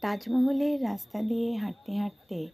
তাজমহলের রাস্তা দিয়ে হাঁটতে হাঁটতে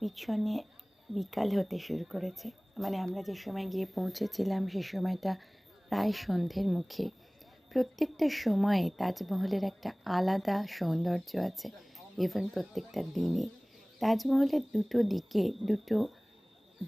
পিছনে বিকাল হতে শুরু করেছে। মানে আমরা যে সময় গিয়ে পৌঁছেছিলাম, সে সময়টা প্রায় সন্ধ্যের মুখে। প্রত্যেকটা সময়ে তাজমহলের একটা আলাদা সৌন্দর্য আছে ইভেন প্রত্যেকটা দিনে। তাজমহলের দুটো দিকে দুটো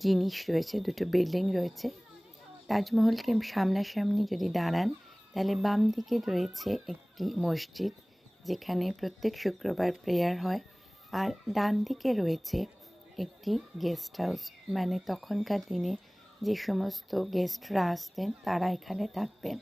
জিনিস রয়েছে, দুটো বিল্ডিং রয়েছে। তাজমহলকে সামনাসামনি যদি দাঁড়ান, তাহলে বাম দিকে রয়েছে একটি মসজিদ। যেখানে প্রত্যেক শুক্রবার প্রেয়ার হয়। আর ডান দিকে রয়েছে একটি গেস্ট হাউস মানে তখনকার দিনে যে সমস্ত গেস্টরা আসতেন, তারা এখানে থাকতেন।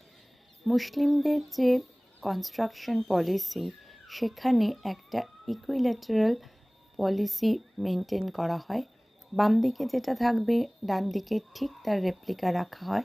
মুসলিমদের যে কনস্ট্রাকশন পলিসি সেখানে একটা ইকুইল্যাটারাল পলিসি মেনটেন করা হয়। বাম দিকে যেটা থাকবে, ডান দিকে ঠিক তার রেপ্লিকা রাখা হয়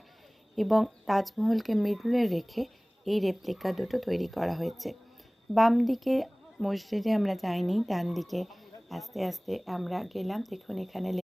এবং তাজমহলকে মিডলে রেখে এই রেপ্লিকা দুটো তৈরি করা হয়েছে। বাম দিকে মসজিদে আমরা যাইনি ডান দিকে আস্তে আস্তে আমরা গেলাম। দেখুন এখানে